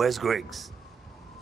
Where's Griggs?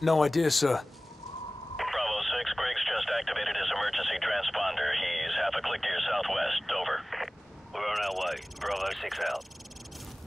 No idea, sir. Bravo 6, Griggs just activated his emergency transponder. He's half a click to your southwest. Over. We're on our way. Bravo 6 out.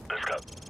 Let's go.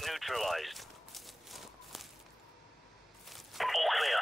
Target neutralized. All clear.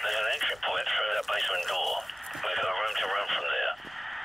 There's an entry point through that basement door. We've got room to run from there.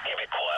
Keep it quiet,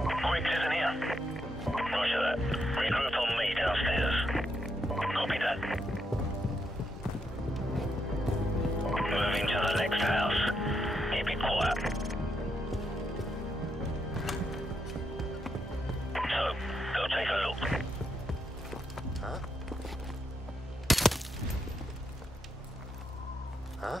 Huh?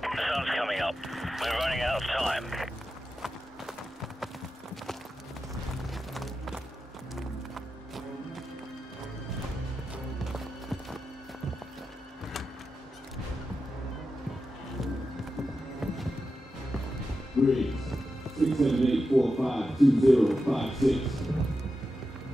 Sun's coming up. We're running out of time. Griggs, six seven eight four five two zero five six.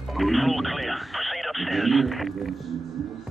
Floor clear. Proceed upstairs.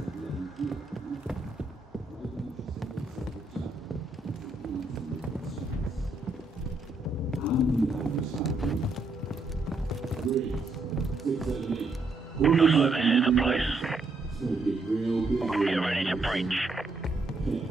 Here.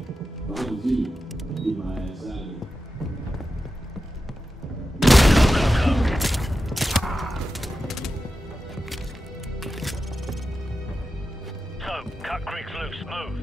Soap, cut Griggs loose. Move.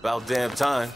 About damn time.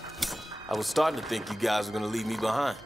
I was starting to think you guys were gonna leave me behind.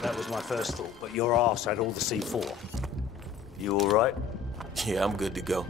That was my first thought, but your ass had all the C4. You all right? Yeah, I'm good to go.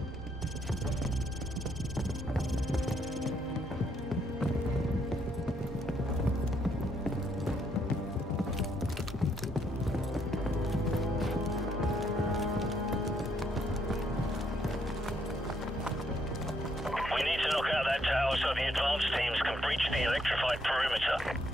We need to knock out that tower so the advanced teams can breach the electrified perimeter.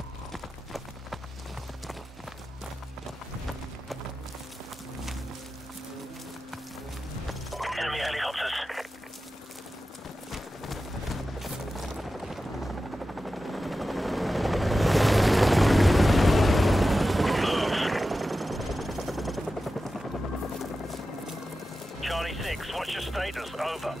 96, what's your status? Over. Team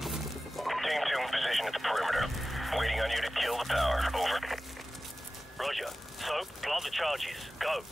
2 in position at the perimeter. Waiting on you to kill the power. Over. Roger. Soap, plant the charges. Go.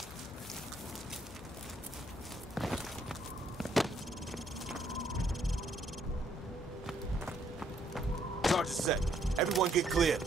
Charges set. Everyone get clear.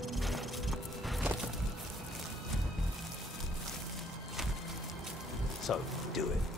Soap, do it.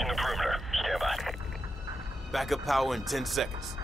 We're the perimeter. Stand by. Backup power in 10 seconds.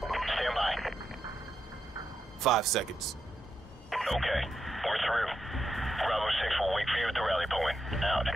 Stand by. 5 seconds. Okay. We're through. Bravo 6 will wait for you at the rally point. Out.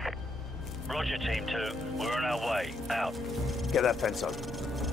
Roger, Team 2. We're on our way. Out. Get that fence open.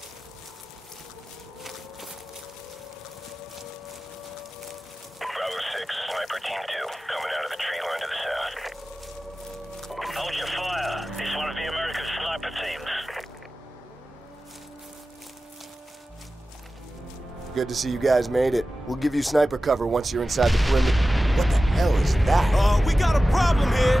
Good to see you guys made it. We'll give you sniper cover once you're inside the perimeter. What the hell is that? Uh, we got a problem here!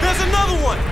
There's another one!